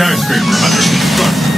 skyscraper under construction.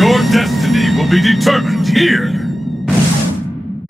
Your destiny will be determined here.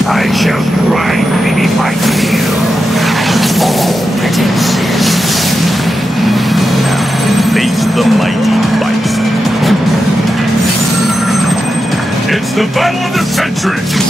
I shall grind beneath my heel all that exists. Face the mighty Bison. It's the battle of the century!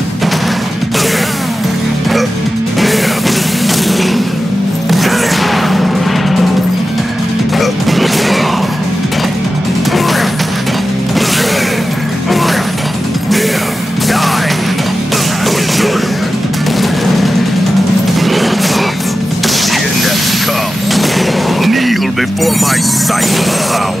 Before my Psycho Power.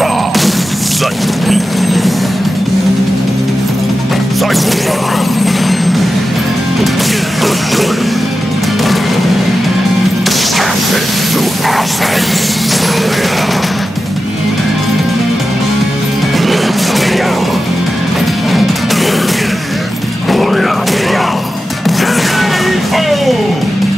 Ah, such weakness.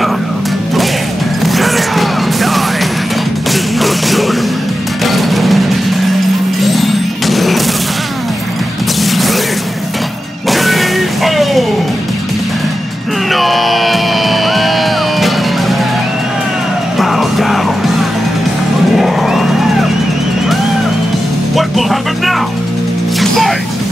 End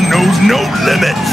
knows no limits.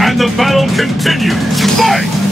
And the battle continues! Fight!